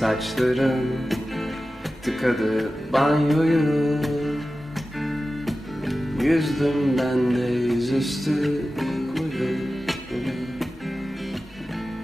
Saçların tıkadı banyoyu. Yüzdüm ben de yüzüstü koyu.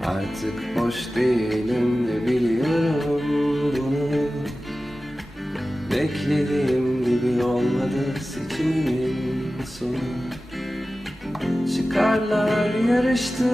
Artık boş değilim de biliyorum bunu. Beklediğim gibi olmadı seçimimin sonu. Çıkarlar yarıştı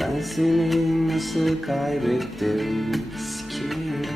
Ben seni nasıl kaybettim? Sikiyim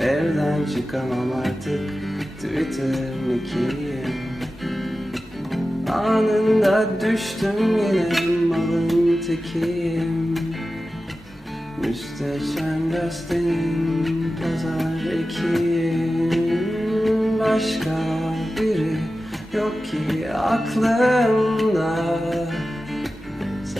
Evden çıkamam artık. Twitter nikiyim Anında düştüm yine malın tekiyim. Müsteşem gazetenin pazar ekiyim. Başka biri yok ki aklımda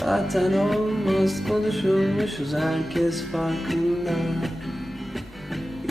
Zaten olmaz konuşulmuşuz herkes farkında.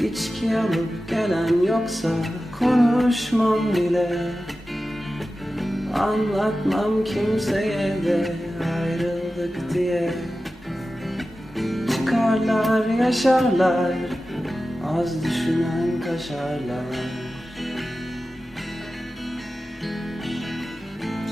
İçki alıp gelen yoksa konuşmam bile. Anlatmam kimseye de ayrıldık diye. Çıkarlar yaşarlar Az düşünen kaşarlar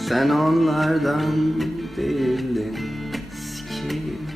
Sen onlardan değildin. Sikiyim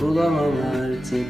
Bulamam artık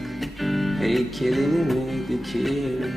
Heykelini mi dikeyim?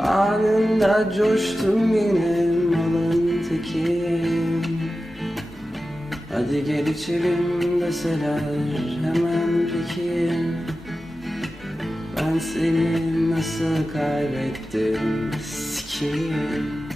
Anında coştum yine malın tekiyim Hadi gel içelim deseler hemen pekiyim Ben seni nasıl kaybettim? Sikiyim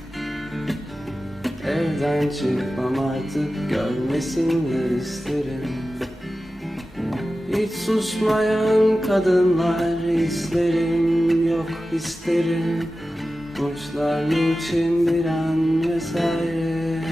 Evden çıkmam artık görmesinler isterim. Hiç susmayan kadınlar isterim yok isterim. Uçlarım için bir an vesaire.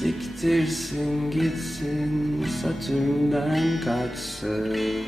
Siktirsin gitsin Satürn'den kaçsın